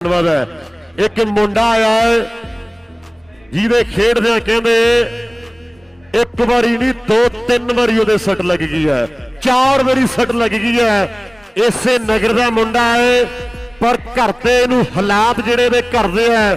ਧੰਨਵਾਦ ਹੈ। ਇੱਕ ਮੁੰਡਾ ਆਇਆ ਹੈ, ਜਿਹਦੇ ਖੇਡਦਿਆਂ ਕਹਿੰਦੇ, ਇੱਕ ਵਾਰੀ ਨਹੀਂ, ਦੋ, ਤਿੰਨ ਵਾਰੀ ਉਹਦੇ ਸੱਟ ਲੱਗ ਗਈ ਹੈ। ਚਾਰ ਵਾਰੀ ਸੱਟ ਲੱਗ ਗਈ ਹੈ। ਇਸੇ ਨਗਰ ਦਾ ਮੁੰਡਾ ਹੈ, ਪਰ ਘਰ ਤੇ ਇਹਨੂੰ ਹਾਲਾਤ ਜਿਹੜੇ ਦੇ ਕਰਦੇ ਆ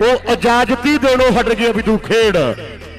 ਉਹ ਇਜਾਜ਼ਤ ਹੀ ਦੇਣੋਂ ਹਟ ਗਿਆ ਵੀ ਤੂੰ ਖੇਡ।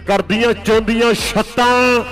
ਕਰਦੀਆਂ ਚੋਂਦੀਆਂ, ਛੱਤਾਂ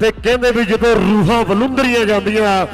ਤੇ ਕਹਿੰਦੇ ਵੀ ਜਦੋਂ ਰੂਹਾਂ ਵਲੁੰਦਰੀਆਂ ਜਾਂਦੀਆਂ,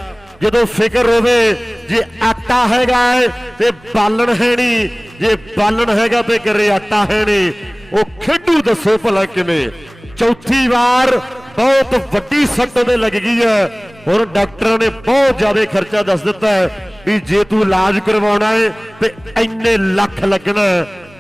ਜਦੋਂ ਫਿਕਰ ਹੋਵੇ, ਜੇ ਆਟਾ ਹੈਗਾ ਤੇ ਬਾਲਣ ਹੈ ਨਹੀਂ। ਜੇ ਬਾਲਣ ਹੈਗਾ ਤੇ ਕਰੇ ਆਟਾ ਹੈ ਨਹੀਂ। ਉਹ ਖੇਡੂ ਦੱਸੋ ਭਲਾ ਕਿਵੇਂ। ਚੌਥੀ ਵਾਰ ਬਹੁਤ ਵੱਡੀ ਸੱਟ ਉਹਦੇ ਲੱਗ ਗਈ ਹੈ। ਹੁਣ ਡਾਕਟਰਾਂ ਨੇ ਬਹੁਤ ਜ਼ਿਆਦਾ ਖਰਚਾ ਦੱਸ ਦਿੱਤਾ ਹੈ ਵੀ ਜੇ ਤੂੰ ਇਲਾਜ ਕਰਵਾਉਣਾ ਹੈ ਤੇ ਇੰਨੇ ਲੱਖ ਲੱਗਣਾ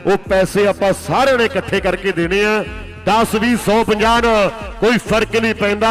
ਉਹ ਪੈਸੇ ਆਪਾਂ ਸਾਰਿਆਂ ਨੇ ਇਕੱਠੇ ਕਰਕੇ ਦੇਣੇ ਆ। 10 20 100 50 ਕੋਈ ਫ਼ਰਕ ਨਹੀਂ ਪੈਂਦਾ।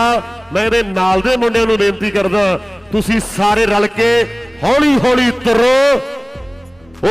ਮੈਂ ਇਹਦੇ ਨਾਲ ਦੇ ਮੁੰਡਿਆਂ ਨੂੰ ਬੇਨਤੀ ਕਰਦਾ, ਤੁਸੀਂ ਸਾਰੇ ਰਲ ਕੇ ਹੌਲੀ ਹੌਲੀ ਤੁਰੋ।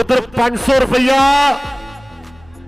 ਉਧਰ 500 ਰੁਪਇਆ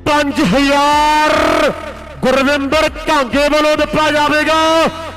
5000 ਗੁਰਵਿੰਦਰ ਕਾਂਗੇ ਵੱਲੋਂ ਦਿੱਤਾ ਜਾਵੇਗਾ।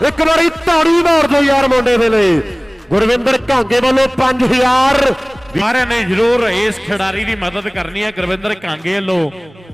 ਇੱਕ ਵਾਰੀ ਤਾੜੀ ਮਾਰ ਦਿਓ ਯਾਰ ਮੁੰਡੇ ਦੇ ਲਈ। ਗੁਰਵਿੰਦਰ ਕਾਂਗੇ ਵੱਲੋਂ 5000 ਸਾਰਿਆਂ ਨੇ ਜ਼ਰੂਰ ਇਸ ਖਿਡਾਰੀ ਦੀ ਮਦਦ ਕਰਨੀ ਹੈ ਗੁਰਵਿੰਦਰ ਕਾਂਗੇ ਵੱਲੋਂ।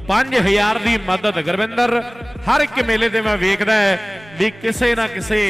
5000 ਦੀ ਮਦਦ। ਗੁਰਵਿੰਦਰ, ਹਰ ਇੱਕ ਮੇਲੇ ਤੇ ਮੈਂ ਵੇਖਦਾ ਹੈ ਵੀ ਕਿਸੇ ਨਾ ਕਿਸੇ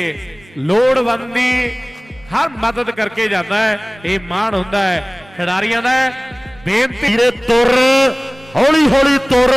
ਲੋੜਵੰਦ ਦੀ ਹਰ ਮਦਦ ਕਰਕੇ ਜਾਂਦਾ ਹੈ। ਇਹ ਮਾਣ ਹੁੰਦਾ ਹੈ। ਖਿਡਾਰੀਆਂ ਦਾ ਬੇਨਤੀ ਵੀਰੇ, ਤੁਰ ਹੌਲੀ ਹੌਲੀ ਤੁਰ,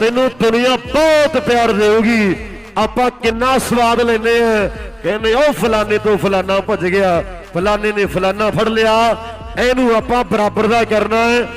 ਤੈਨੂੰ ਦੁਨੀਆ ਬਹੁਤ ਪਿਆਰ ਦੇਊਗੀ। ਆਪਾਂ ਕਿੰਨਾ ਸਵਾਦ ਲੈਨੇ ਆ ਕਹਿੰਦੇ ਉਹ ਫਲਾਣੇ ਤੋਂ ਫਲਾਣਾ ਭੱਜ ਗਿਆ। ਫਲਾਣੇ ਨੇ ਫਲਾਣਾ ਫੜ ਲਿਆ। ਇਹਨੂੰ ਆਪਾਂ ਬਰਾਬਰ ਦਾ ਕਰਨਾ ਹੈ।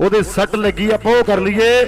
ਉਹਦੇ ਸੱਟ ਲੱਗੀ, ਆਪਾਂ ਉਹ ਕਰ ਲਈਏ।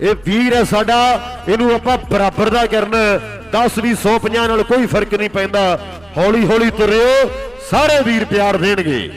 ਇਹ ਵੀਰ ਹੈ ਸਾਡਾ, ਇਹਨੂੰ ਆਪਾਂ ਬਰਾਬਰ ਦਾ ਕਰਨਾ। 10 20 150 ਨਾਲ ਕੋਈ ਫ਼ਰਕ ਨਹੀਂ ਪੈਂਦਾ। ਹੌਲੀ ਹੌਲੀ ਤੁਰਿਓ, ਸਾਰੇ ਵੀਰ ਪਿਆਰ ਦੇਣਗੇ।